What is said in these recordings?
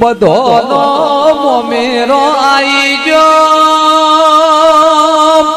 બધો મોમેરો આઈ ગયો.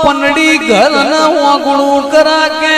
પનડી ઘર ઓગણું કરા કે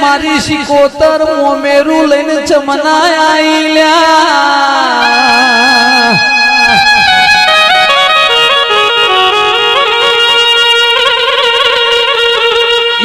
મારી શિકોતર મોમેરું લઈને ચમના આઈ લ્યા.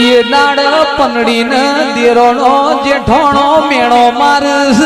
એ નાડ પનડીને દેરોનો જેઠોણો મેળો મારસ.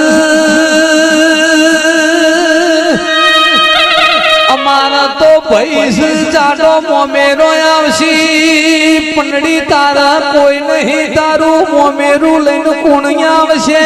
અમારા તો ભૈસ જાડો મોમેરો આવશી. પંડડી તારા કોઈ નહીં, તારું મોમેરું લઈને કોણ આવશે.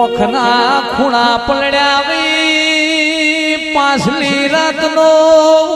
ઓખના ખૂણા પલડ્યા વી, પાછલી રાતનો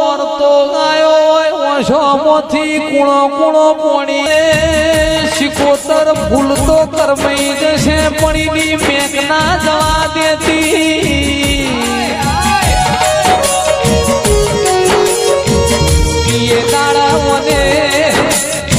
વર્તો ગાયો ઓછો મોથી કુણો કુણો શિકોતર ભૂલતો કરમઈ જશે, પણીની મેક ના જવા દેતી. દાડાઓને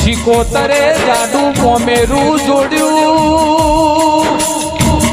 શિકોતરે જાડું પોમેરું જોડ્યું.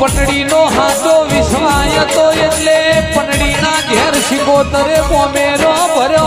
પટડીનો હાથો વિસવાય તો એટલે પટડીના ઘેર શિકોતરે પોમેરો ભર્યો.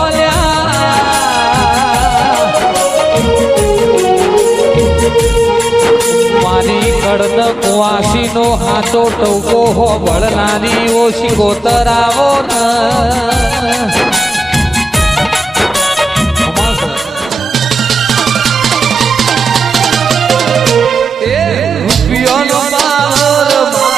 મારી કડન કુવાસીનો હાથો ટવકો હો ભળનારી ઓ શિકોતર આવો ને.